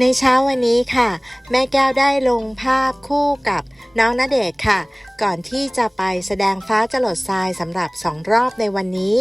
ในเช้าวันนี้ค่ะ แม่แก้วได้ลงภาพคู่กับน้องณเดชน์ค่ะ ก่อนที่จะไปแสดงฟ้าจรดทรายสำหรับสองรอบในวันนี้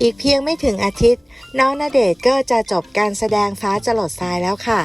อีกเพียงไม่ถึงอาทิตย์ น้องณเดชน์ก็จะจบการแสดงฟ้าจรดทรายแล้วค่ะ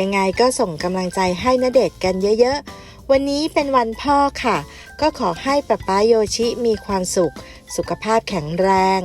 ยังไงก็ส่งกำลังใจให้ณเดชน์กันเยอะๆ วันนี้เป็นวันพ่อค่ะ ก็ขอให้ป๊าป๊าโยชิมีความสุข สุขภาพแข็งแรง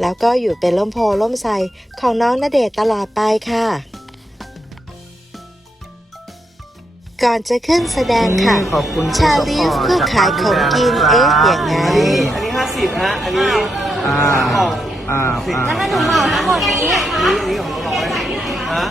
แล้วก็อยู่เป็นล่มโพล่มไทรของน้องณเดชน์ตลอดไปค่ะ ก่อนจะขึ้นแสดงค่ะ ขอบคุณชาลีฟผู้ขายของกินเอ๊ะอย่างไง อันนี้อันนี้ห้าสิบฮะ อันนี้อ่าของอ่าสิบอ่าแล้วถ้าหนูเหมาทั้งหมดนี้อันนี้อันนี้ของน้องร้อยฮะ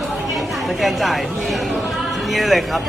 สแกนจ่ายที่ที่นี่ได้เลยครับ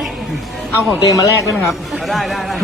เอาของเตงมาแลกได้ไหมครับเอาได้ได้ได้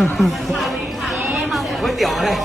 ก๋วยเตี๋ยวมาเลย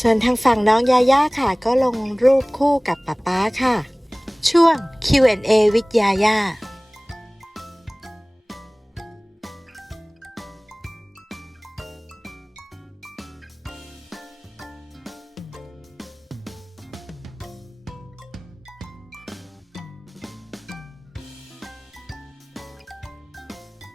ส่วนทางฝั่งน้องยาย่าค่ะ ก็ลงรูปคู่กับป๊าป๊าค่ะ ช่วง Q&A วิทยาย่า